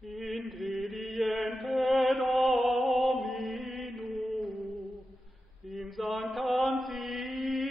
Ingrediente Dominu, in sanctantia,